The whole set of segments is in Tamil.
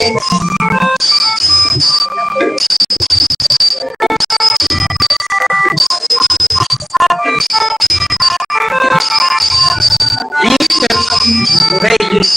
Thank. உரையில்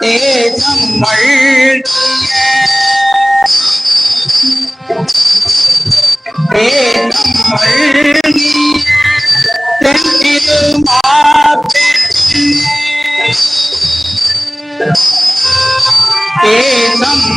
தேசம் மழ்கிய தேசம்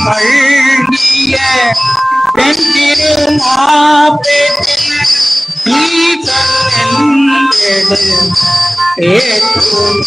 மழ்கிய தென்றிது é tudo é tudo é tudo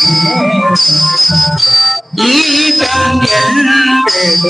é tudo é tudo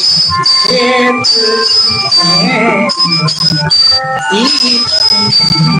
é tudo é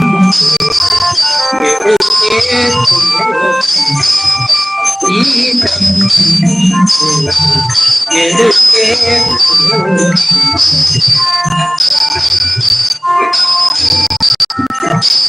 tudo é tudo é you.